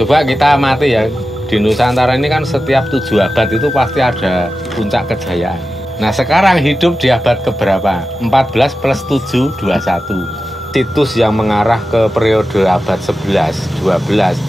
Coba kita amati ya di Nusantara ini kan setiap tujuh abad itu pasti ada puncak kejayaan. Nah sekarang hidup di abad keberapa? 14 plus 7, 21. Situs yang mengarah ke periode abad 11, 12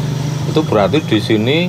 itu berarti di sini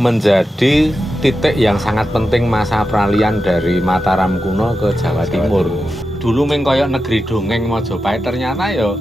menjadi titik yang sangat penting masa peralihan dari Mataram kuno ke Jawa Timur. Dulu mengkoyok negeri dongeng Mojopahit ternyata ya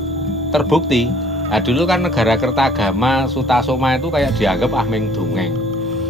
terbukti Nah dulu kan negara Kertagama Sutasoma itu kayak dianggap ah meng dongeng.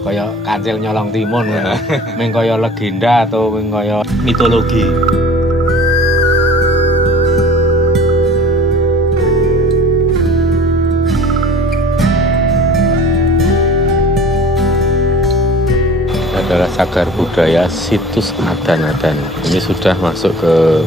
Kayak kancil nyolong timun ya. meng kaya legenda atau meng kaya mitologi. adalah cagar budaya situs adan-adan. Ini sudah masuk ke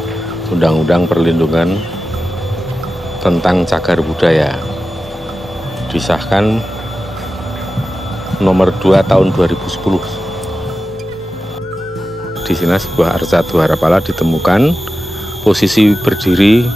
Undang-Undang Perlindungan tentang cagar budaya. Disahkan nomor 2 tahun 2010 di sini sebuah arca Harapala ditemukan posisi berdiri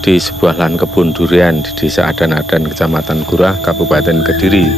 di sebuah lahan kebun durian di desa Adan-Adan kecamatan Gurah Kabupaten Kediri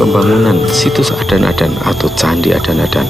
pembangunan situs adan-adan atau candi adan-adan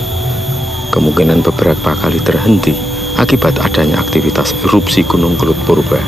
kemungkinan beberapa kali terhenti akibat adanya aktivitas erupsi Gunung Kelut Purba.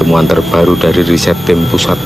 Temuan terbaru dari riset tim Pusat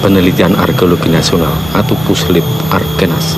Penelitian Arkeologi Nasional atau Puslit Arkenas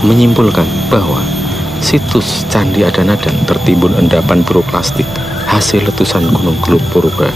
menyimpulkan bahwa situs Candi Adan-Adan tertimbun endapan piroklastik hasil letusan Gunung Kelut Purba.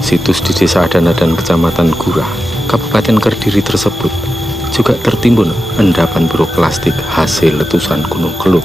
Situs di Desa Adan-Adan Kecamatan Gurah, Kabupaten Kediri tersebut juga tertimbun endapan piroklastik hasil letusan Gunung Kelut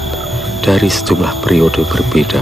dari sejumlah periode berbeda.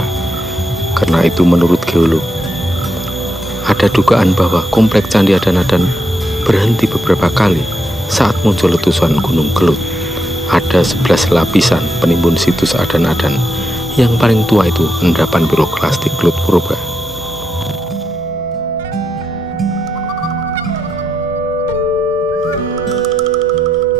Karena itu menurut geolog, ada dugaan bahwa kompleks Candi Adan-Adan berhenti beberapa kali saat muncul letusan Gunung Kelut. Ada 11 lapisan penimbun situs Adan-Adan yang paling tua itu endapan piroklastik Kelut Purba.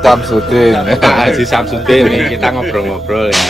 Samsudin. Pak Haji Samsudin nih kita ngobrol-ngobrol ya.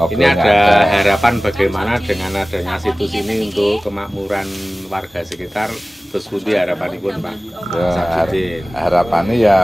Oke, ini ada ada. harapan bagaimana dengan adanya situs ini untuk kemakmuran warga sekitar terus pundi harapan ibu Pak Ya, har- Samsudin. harapannya ya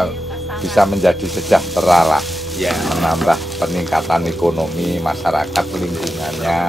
bisa menjadi sejahtera lah, Ya, menambah peningkatan ekonomi masyarakat lingkungannya.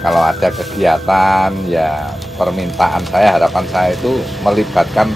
Kalau ada kegiatan ya permintaan saya harapan saya itu melibatkan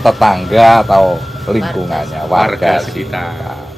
tetangga atau lingkungannya warga warga sekitar.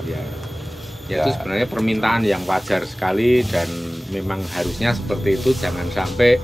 Ya. Ya, Ya. itu sebenarnya permintaan yang wajar sekali dan memang harusnya seperti itu jangan sampai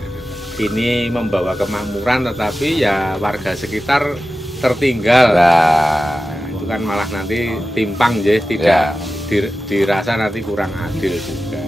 ini membawa kemakmuran tetapi ya warga sekitar tertinggal. Nah, Nah, itu kan malah nanti timpang ya, ya, tidak di- dirasa nanti kurang adil juga.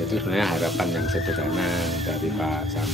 Itu sebenarnya harapan yang sederhana dari Pak Sam.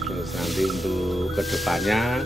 Terus nanti untuk ke depannya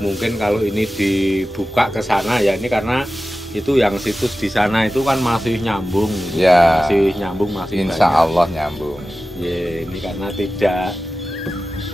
mungkin kalau ini dibuka ke sana ya ini karena itu yang situs di sana itu kan masih nyambung, Ya. masih nyambung masih insya banyak. Allah nyambung. Ya, ini karena tidak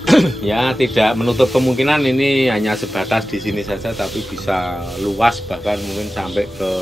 ya tidak menutup kemungkinan ini hanya sebatas di sini saja tapi bisa luas bahkan mungkin sampai ke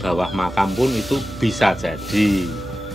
bawah makam pun itu bisa jadi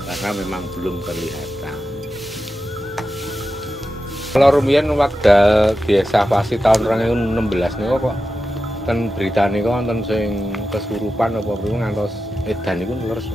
karena memang belum kelihatan. Kalau rumian waktu biasa pasti tahun 2016 nih kok kan berita nih kok wonten sing kesurupan apa perlu ngantos edan niku terus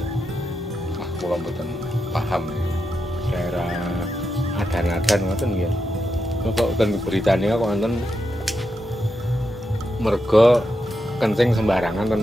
Wah, kula mboten paham. daerah adan-adan ngoten nggih. Kok kok ten beritane kok wonten mergo kencing sembarangan ten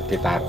sekitar.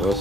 Terus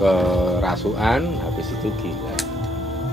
kerasukan habis itu gila.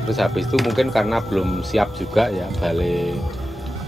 Terus habis itu mungkin karena belum siap juga ya balik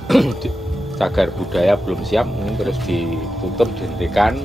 di- cagar budaya belum siap mungkin terus ditutup dihentikan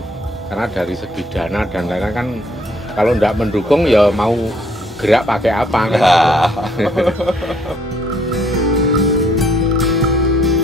karena dari segi dana dan lain-lain kan kalau ndak mendukung ya mau gerak pakai apa kan?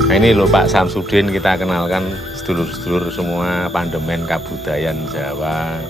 Nah, ini loh Pak Samsudin kita kenalkan sedulur-sedulur semua pandemen kabudayan Jawa.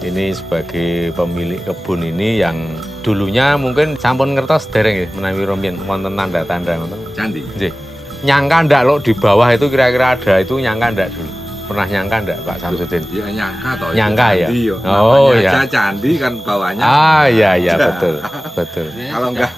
Ini sebagai pemilik kebun ini yang dulunya mungkin sampun ngertos dereng ya menawi rombien wonten tanda-tanda ngoten. Candi. Nggih. Nyangka ndak lo di bawah itu kira-kira ada itu nyangka ndak dulu? Pernah nyangka ndak Pak Samsudin? Ya nyangka toh. Nyangka ya? candi, yo. Oh, Namanya ya. aja candi kan bawahnya. Ah iya iya ada. betul betul. Kalau enggak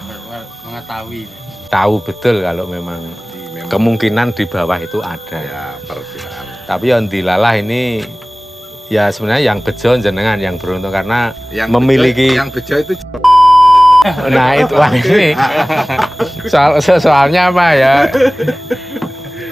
mengetahui Tahu betul kalau memang kemungkinan di bawah itu ada. ya perkiraan. Tapi yang dilalah ini ya sebenarnya yang bejo jenengan yang beruntung karena Yang memiliki bejo, yang bejo itu nah itu wah ini soal so- soalnya apa ya?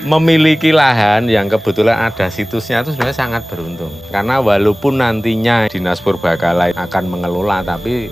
Memiliki lahan yang kebetulan ada situsnya itu sebenarnya sangat beruntung. Karena walaupun nantinya dinas purbakala akan mengelola tapi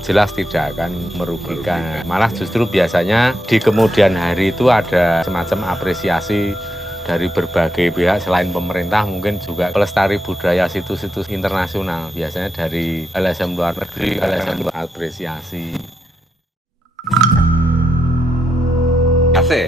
jelas tidak akan merugikan. Malah justru biasanya di kemudian hari itu ada semacam apresiasi dari berbagai pihak selain pemerintah mungkin juga pelestari budaya situs-situs internasional biasanya dari LSM luar negeri, LSM luar apresiasi.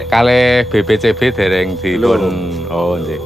Kale BPCB dereng dipun oh nggih.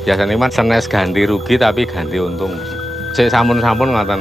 Biasanya man senes ganti rugi tapi ganti untung. Cek sampun-sampun ngoten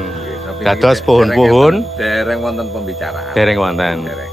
Dados pohon-pohon. dereng- Dereng wonten pembicaraan. dereng wonten. Dereng.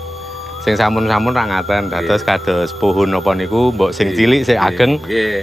Sing sampun-sampun ra ngaten dados Nggih. kados pohon napa niku mbok sing Nggih. cilik sing Nggih. ageng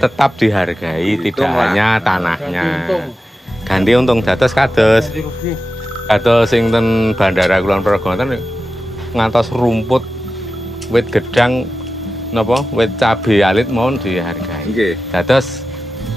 tetap dihargai Hitung tidak hanya tanahnya. untung Ganti untung dados kados kados sing ten Bandara Kulon Progo ngoten ngantos rumput wit gedang napa wit cabe alit mohon dihargai. Nggih. Dados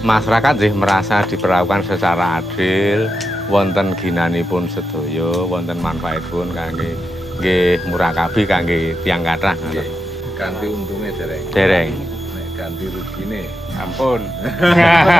masyarakat sih merasa diperlakukan secara adil, wonten ginanipun sedaya, wonten manfaatipun kangge nggih murakabi kangge tiyang kathah. Nggih. Ganti untungnya dereng. Dereng. Ganti rugine. Ampun.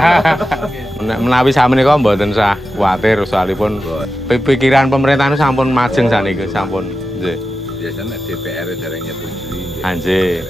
Nek menawi samenika mboten usah kuwatir soalipun pi- pikiran pemerintah sampun majeng saniki sampun. Nggih. Biasanya DPR dereng nyetujui. Anjir.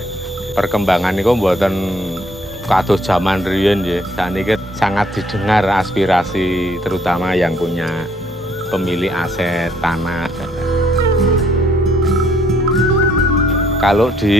Perkembangan niku mboten kados zaman riyen nggih. Saniki sangat didengar aspirasi terutama yang punya pemilik aset tanah. Kalau di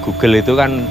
Google itu kan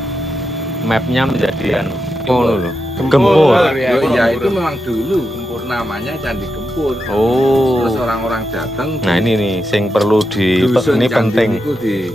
mapnya menjadi anu, ngono lho. Gempur. ya. Yo, iya itu memang dulu gempur namanya Candi Gempur. Oh. Terus orang-orang datang. Nah ini nih, sing perlu di dusun ini penting. di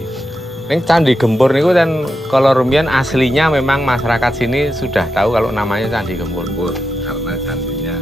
Ini Candi Gempur niku kan kalau rumian aslinya memang masyarakat sini sudah tahu kalau namanya Candi Gempur. Gempur karena candinya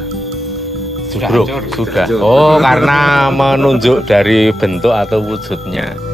Sudah sudah. Hancur. Oh, karena menunjuk dari bentuk atau wujudnya.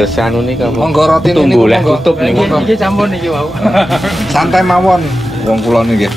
Terus anu nih kamu. Monggo roti ini, monggo. tutup nih. ini campur nih wau santai mawon. Wong kula niki.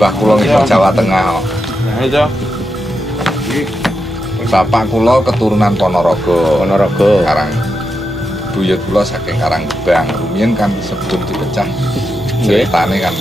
Mbah kula niki Jawa Tengah. kok. ayo Bapak kula keturunan Ponorogo. Ponorogo. Karang buyut kula saking Karanggebang. Rumiyin kan sebelum dipecah ceritane kan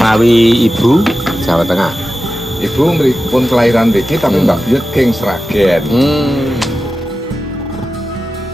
Mawi ibu Jawa Tengah. ibu pun kelahiran mriki tapi Hmm. Mbak Buyut King Sragen. Hmm.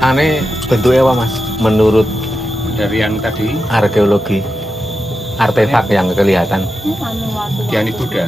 Aneh bentuknya apa mas? Menurut dari yang tadi arkeologi artefak yang kelihatan Diani Buddha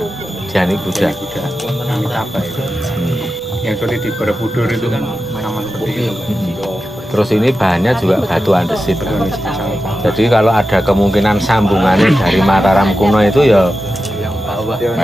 Jani Buddha. Diani Buddha kami tabai Hmm. yang seperti di Borobudur itu kan sama seperti itu Terus ini bahannya juga batu andesit. Jadi kalau ada kemungkinan sambungannya dari Mataram kuno itu ya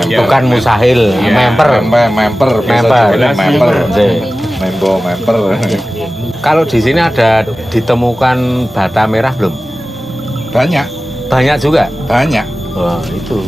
Ya, bukan musahil, Iya. memper. Memper, memper, Memper. disebutnya memper. Nggih. Membo, memper. Kalau di sini ada ditemukan bata merah belum? Banyak, Banyak juga. banyak. Wah itu.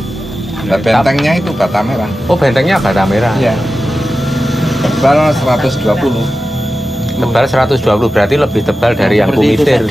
Nah, bentengnya itu bata merah. Oh bentengnya bata merah. Iya. Tebal 120. Tebal 120 berarti lebih tebal dari yang kumitir.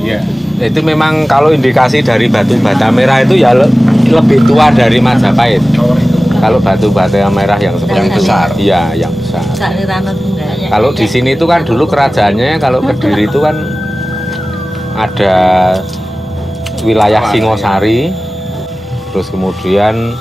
Iya. Itu memang kalau indikasi dari batu bata merah itu ya le- lebih tua dari Majapahit. Kalau batu bata merah yang seperti Yang itu. besar. Iya, yang besar. Kalau Kalau di sini itu kan dulu kerajaannya kalau Kediri itu kan ada wilayah Singosari, terus kemudian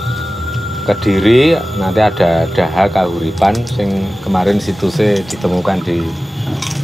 Kediri, nanti ada Daha Kahuripan, sing kemarin situsnya ditemukan di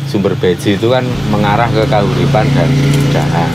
Sumber Beji itu kan mengarah ke Kahuripan dan Daha.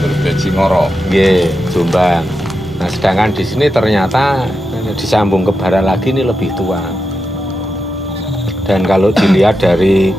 Berbeci ngoro. Nggih, Jombang. Nah, sedangkan di sini ternyata disambung ke barat lagi ini lebih tua. Dan kalau dilihat dari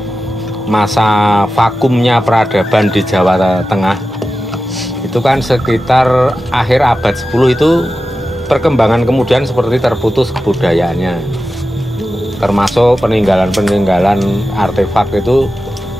masa vakumnya peradaban di Jawa Tengah itu kan sekitar akhir abad 10 itu perkembangan kemudian seperti terputus kebudayaannya termasuk peninggalan-peninggalan artefak itu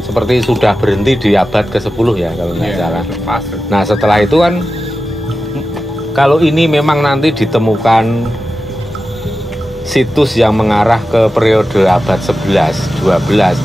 seperti sudah berhenti di abad ke-10 ya kalau nggak Iya, salah. Nah setelah itu kan kalau ini memang nanti ditemukan situs yang mengarah ke periode abad 11, 12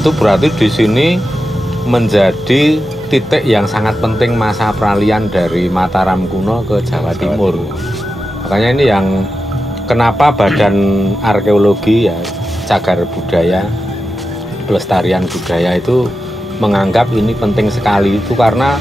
itu berarti di sini menjadi titik yang sangat penting masa peralihan dari Mataram kuno ke Jawa Timur. Makanya ini yang kenapa Badan Arkeologi ya Cagar Budaya Pelestarian Budaya itu menganggap ini penting sekali itu karena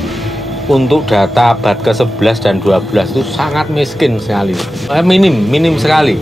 untuk data abad ke-11 dan 12 itu sangat miskin sekali. Eh, minim, minim sekali.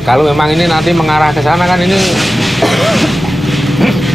Kalau memang ini nanti mengarah ke sana kan ini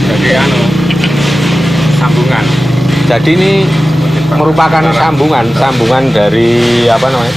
Jadi anu sambungan. jadi ini merupakan sambungan, sambungan dari apa namanya?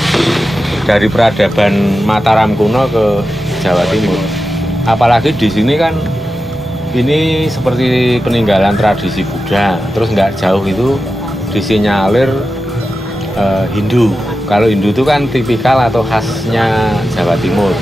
Dari peradaban Mataram kuno ke Jawa Timur. Apalagi di sini kan ini seperti peninggalan tradisi Buddha. Terus nggak jauh itu disinyalir eh, Hindu. Kalau Hindu itu kan tipikal atau khasnya Jawa Timur.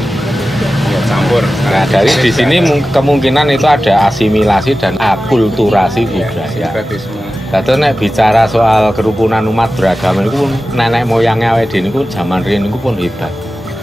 Ya campur. Nah dari di sini mung- kemungkinan itu ada asimilasi dan akulturasi ya, budaya. sinkretisme. Dadi nek bicara soal kerukunan umat beragama itu pun nenek moyangnya awake dhewe niku zaman riyen niku pun hebat.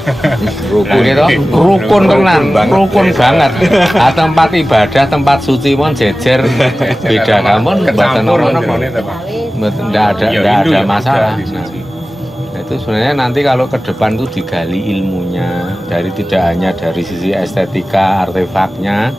Rukun itu rukun tenan, rukun banget. Ah, tempat ibadah, tempat suci pun jejer beda kamu mboten. Mboten- Nggak ada Ya, nggak Hindu ada ya, masalah. Nah. Nah, itu sebenarnya nanti kalau ke depan tuh digali ilmunya. Dari tidak hanya dari sisi estetika artefaknya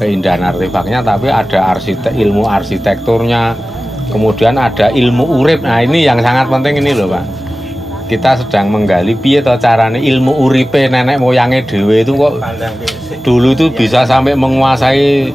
keindahan artefaknya tapi ada arsitek ilmu arsitekturnya. Kemudian ada ilmu urip. Nah ini yang sangat penting ini loh pak. Kita sedang menggali piye to carane ilmu uripe nenek moyangnya dewe itu kok dulu itu bisa sampai menguasai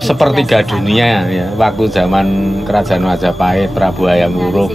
sepertiga dunia ya. Waktu zaman kerajaan Majapahit Prabu Hayam Wuruk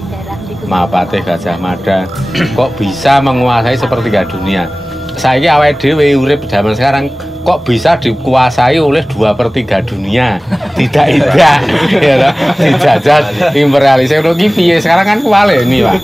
Mahapatih Gajah Mada kok bisa menguasai sepertiga dunia? Saya awet dewe urip zaman sekarang kok bisa dikuasai oleh dua per tiga dunia? Tidak indah ya toh? dijajah imperialisme Lho, iki piye? Sekarang kan kuale ini pak.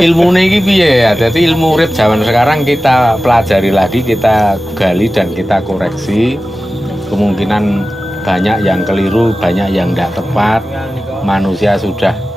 Ilmu ini piye? Ya jadi ilmu urip zaman sekarang kita pelajari lagi kita gali dan kita koreksi. Kemungkinan banyak yang keliru banyak yang tidak tepat. Manusia sudah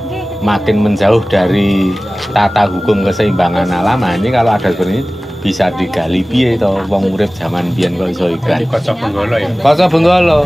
makin menjauh dari tata hukum keseimbangan alam nah ini kalau ada seperti ini bisa digali piye to? Wong urip zaman biyen kok iso ikan kocok benggolo ya. Kota Benggolo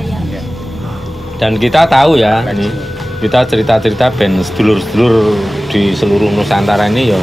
dan kita tahu ya ini kita cerita-cerita ben sedulur-sedulur di seluruh Nusantara ini ya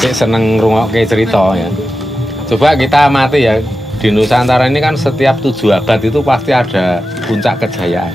sik seneng ngrungokke cerita ya. Coba kita amati ya di Nusantara ini kan setiap tujuh abad itu pasti ada puncak kejayaan.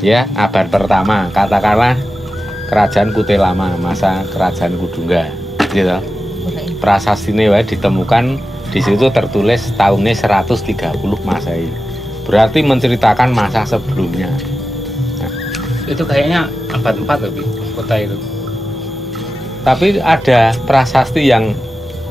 Ya abad pertama katakanlah kerajaan Kute Lama masa kerajaan Kudungga gitu prasastine wae ditemukan di situ tertulis tahunnya 130 Masehi. Berarti menceritakan masa sebelumnya. Itu kayaknya abad 4 lebih kota itu. Tapi ada prasasti yang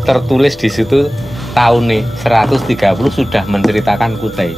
tertulis di situ tahunnya 130 sudah menceritakan Kutai.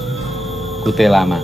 Kutai lama.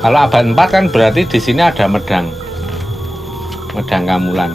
Kalau abad 4 kan berarti di sini ada Medang. Medang Kamulan.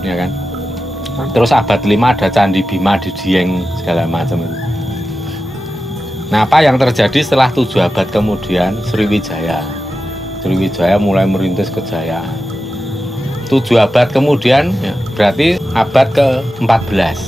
Ya kan? Terus abad 5 ada Candi Bima di Dieng segala macam itu. Nah, apa yang terjadi setelah tujuh abad kemudian Sriwijaya. Sriwijaya mulai merintis kejayaan. Tujuh abad kemudian ya, berarti abad ke-14.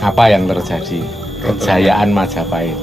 Apa yang terjadi? Kejayaan Majapahit.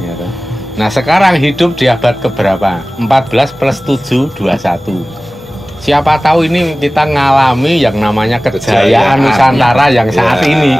Ya, toh. Nah, sekarang hidup di abad keberapa? 14 plus 7 21 siapa tahu ini kita ngalami yang namanya kejayaan. Nusantara yang saat Ya. ini.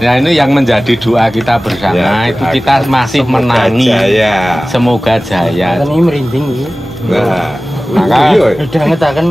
Ya ini yang menjadi doa kita bersama Ya, itu kita masih Semoga menangi. jaya. Semoga jaya. Kan ini merinding iki. Nah, Maka iya. Udah ngetaken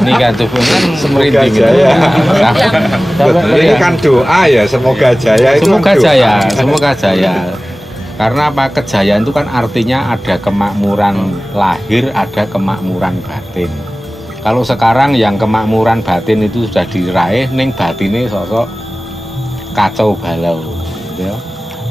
ini kan tuh kan Semoga merinding jaya. Nah, ini kan doa ya, semoga jaya itu Semoga kan jaya, semoga jaya. Karena apa? Kejayaan itu kan artinya ada kemakmuran lahir, ada kemakmuran batin. Kalau sekarang yang kemakmuran batin itu sudah diraih, ning batine sosok kacau balau. Ya.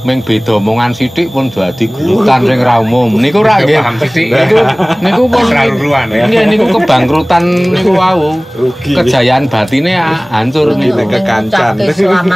Ming beda omongan sithik pun dadi gelutan sing ra umum. Niku ra nggih. Niku niku pun ya. Nggih niku kebangkrutan niku wau. Rugi. Kejayaan batine hancur niku. Kekancan.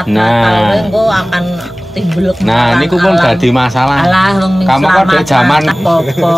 Nah. Engko akan timbul Nah, niku pun dadi masalah. Alah wong ning Kamu kok dek zaman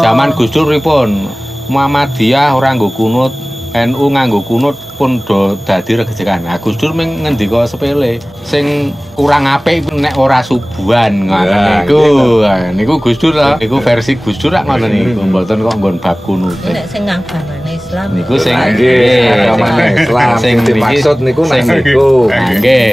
zaman Gus Dur pripun? Muhammadiyah ora nggo kunut, NU nganggo kunut pun do dadi regejekan. Nah, Gus Dur ming ngendika sepele. Sing kurang apik iku nek ora subuhan ngono Ya, niku. Nah, Niku Gus Dur lah. Niku versi Gus Dur rak ngoten niku. Mboten kok nggon bab kunut. nek sing ngagamane Islam Niku sing nggih, agamane Islam. sing dimaksud niku nang niku. Nah, nggih.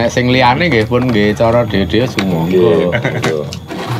Nek sing liyane nggih pun nggih cara dhewe sumangga.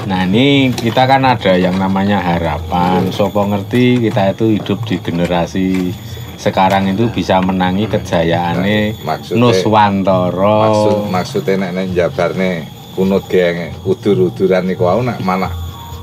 Nah ini kita kan ada yang namanya harapan. Sopo ngerti kita itu hidup di generasi sekarang itu bisa menangi kejayaannya Maksudnya- Nuswantoro. Maksud maksudnya nek nek jabarne kunut geng udur-uduran niku wau nak mana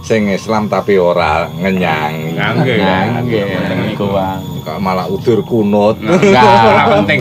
sing Islam tapi ora ngenyang. Nggih. Nah, nggih, niku wae. Kok malah udur kunut. Enggak, Ora penting.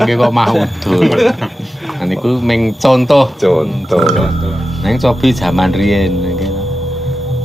Nggih kok mah udur. Nah niku ming contoh Contoh. Neng cobi zaman riyen gitu.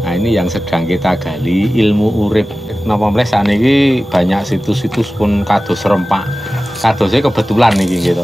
Nah ini yang sedang kita gali ilmu urip. Napa mleh saniki banyak situs-situs pun kados rempak. Kadosnya kebetulan niki gitu.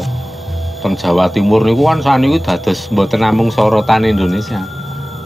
Teng Jawa Timur niku kan saniki dados mboten namung sorotan Indonesia.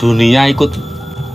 Dunia ikut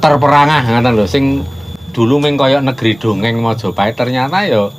terperangah ngoten lho sing dulu meng kaya negeri dongeng Majapahit ternyata ya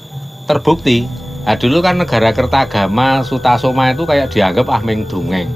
terbukti. Nah dulu kan negara Kertagama Sutasoma itu kayak dianggap ah meng dongeng.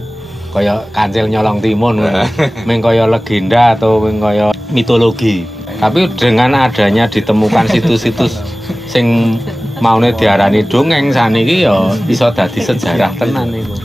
Kaya kancil nyolong timun kaya legenda atau kaya mitologi. Tapi dengan adanya ditemukan situs-situs sing maune diarani dongeng saniki ya iso dadi sejarah tenan niku.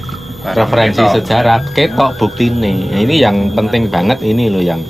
Referensi sejarah ketok buktine. Nah, Ini yang penting banget ini loh yang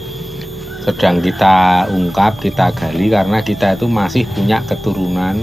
sedang kita ungkap, kita gali karena kita itu masih punya keturunan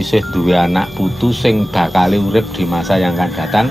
isih duwe anak putu sing bakal urip di masa yang akan datang.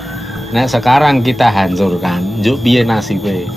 Nek sekarang kita hancurkan, njuk piye nasibe?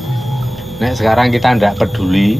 Nek sekarang kita ndak peduli,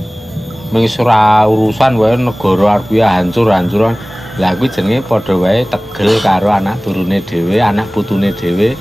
mengisra urusan wae negara arep hancur-hancuran. Lah kuwi jenenge padha wae tegel karo anak turune dhewe, anak putune dhewe.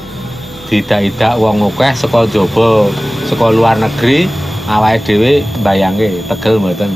Tidak-tidak wong akeh saka jaba, saka luar negeri, awake dhewe bayangke tegel mboten.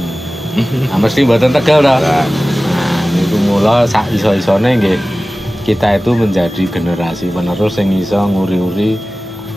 Nah, mesti mboten tegel to. Nah, niku mula sak iso-isone nggih kita itu menjadi generasi penerus yang iso nguri-uri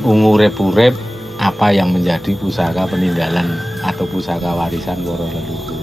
ngurip-urip apa yang menjadi pusaka peninggalan atau pusaka warisan para leluhur.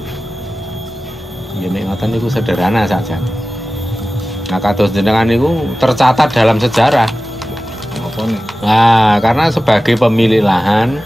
Ya nek ngoten niku sederhana saja. Nah, kados jenengan niku tercatat dalam sejarah. Nah, karena sebagai pemilik lahan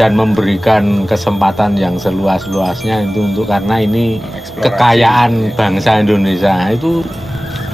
dan memberikan kesempatan yang seluas-luasnya itu untuk karena ini kekayaan bangsa Indonesia itu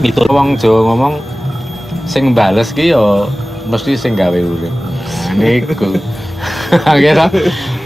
itu wong Jawa ngomong sing bales ki ya mesti sing gawe urip. Nah, niku. Gitu.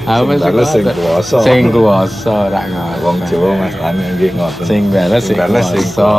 Apa Sing bales sing kuwasa. Sing kuwasa rak Wong Jawa Mas Tani nggih ngoten. Sing bales sing kuwasa.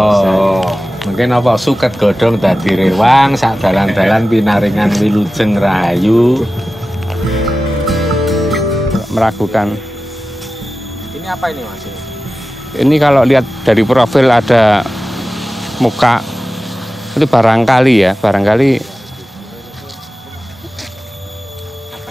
Mungkin apa suket godhong dadi rewang sak dalan-dalan pinaringan wilujeng rahayu. meragukan. Ini apa ini Mas? Ini kalau lihat dari profil ada muka itu barangkali ya, barangkali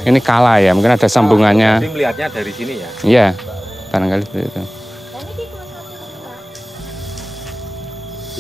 ini kala ya, mungkin ada sambungannya. Jadi melihatnya dari sini ya. Iya, barangkali seperti itu.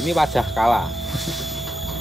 Ini wajah kala.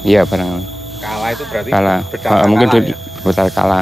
Iya, barangkali Kala itu berarti kala. berdarah Eh, mungkin kala di, ya? betul kala.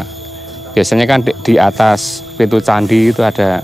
Biasanya kan di, di atas pintu candi itu ada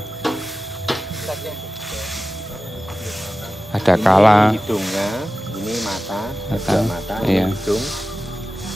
ada kala. Ini hidungnya, ini mata, Mata, ada mata, iya. hidung,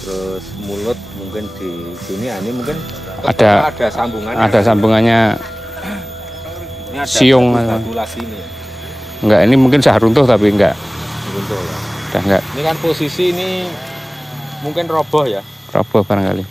terus mulut mungkin di sini, ah, ini mungkin Ada- ada sambungannya. Ada sambungannya Ini ada siung. ini ya, enggak ini mungkin sudah runtuh tapi enggak runtuh ya. udah enggak Ini kan posisi ini mungkin roboh ya. roboh barangkali.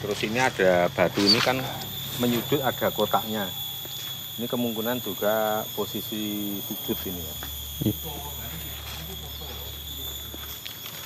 Terus ini ada batu ini kan menyudut ada kotaknya. Ini kemungkinan juga posisi sudut ini ya. Iya.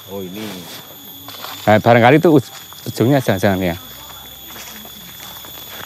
Oh ini Nah, barangkali itu uj- ujungnya jangan-jangan ya.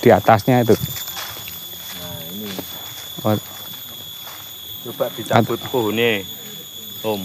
Di atasnya itu. Oh, Coba dicabut pohonnya, Om.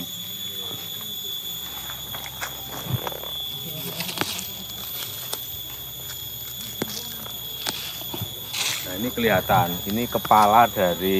Nah ini kelihatan, ini kepala dari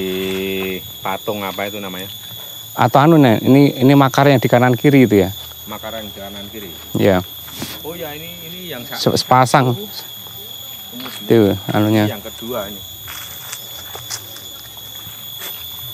patung apa itu namanya? atau anu nih, ini ini makar yang di kanan kiri itu ya. Makaran di kanan kiri. Ya, Oh ya ini ini yang se- sepasang Itu anunya. yang kedua ini.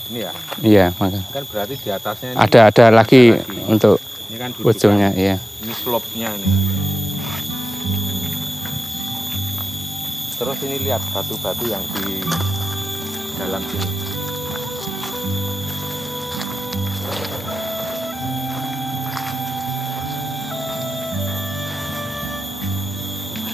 Ini ya, Iya, maka kan berarti di atasnya ini, ada ada lagi Ada lagi. untuk ini kan ujungnya, iya. Ini slope-nya nih. Terus ini lihat batu-batu yang di dalam sini.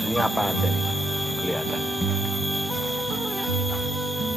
Ini apa aja nih? Kelihatan.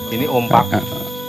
Ini ompak. Eh,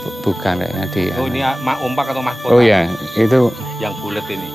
bu- Bukan kayaknya di. Oh ini ma- ompak atau mahkota? Oh ya, itu Yang bulat ini.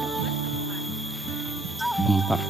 empat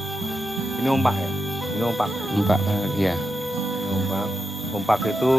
Ini ompak ya? Ini ompak. empat ya Ini ompak. Ompak itu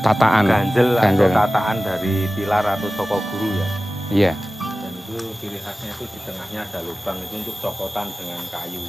tataan. ganjel, ganjel. atau tataan dari pilar atau soko guru ya. Iya, Dan itu ciri khasnya itu di tengahnya ada lubang itu untuk cokotan dengan kayu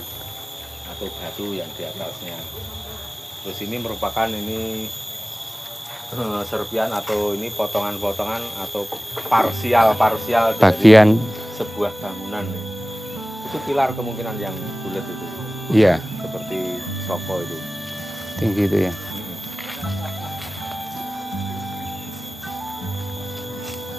atau batu yang di atasnya. Terus ini merupakan ini eh, serpian atau ini potongan-potongan atau parsial-parsial bagian sebuah bangunan. Itu pilar kemungkinan yang bulat itu, iya seperti soko itu. tinggi itu ya.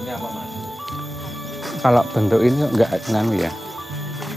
Ini apa mas? Kalau bentuk ini enggak nganu ya.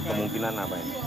Kemungkinan apa ini?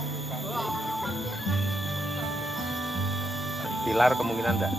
Pilar kemungkinan enggak?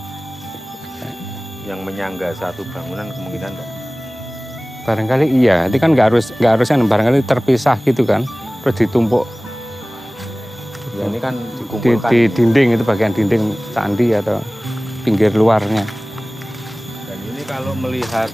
Yang menyangga satu bangunan kemungkinan enggak? Barangkali iya, itu kan nggak harus nggak harus kan barangkali terpisah gitu kan, terus ditumpuk Ya ini kan di, di dinding itu bagian dinding candi atau pinggir luarnya. dan ini kalau melihat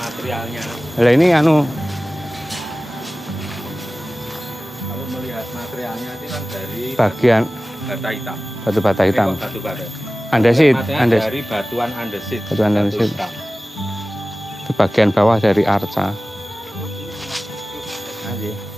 materialnya, Lah ini anu kalau melihat materialnya itu kan dari bagian bata hitam. batu bata hitam. Eh, Batu bata. Andesit, Materialnya andes dari batuan andesit. Batuan batu andesit. hitam. itu bagian bawah dari arca,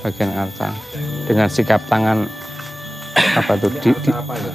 bagian arca dengan sikap tangan apa tuh di, di- apa ya?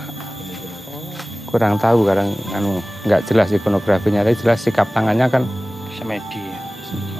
Kurang tahu kadang anu nggak jelas ikonografinya, tapi jelas sikap tangannya kan Semedi.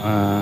eh,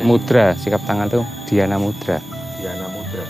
mudra, sikap tangan tuh Diana mudra, Diana Mudra.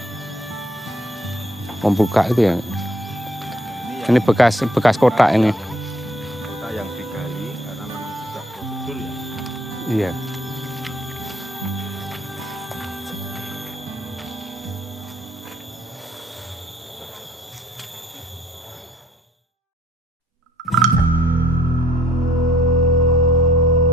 membuka itu ya. Ini bekas bekas kotak ini. kota yang digali karena memang sudah prosedur ya Iya.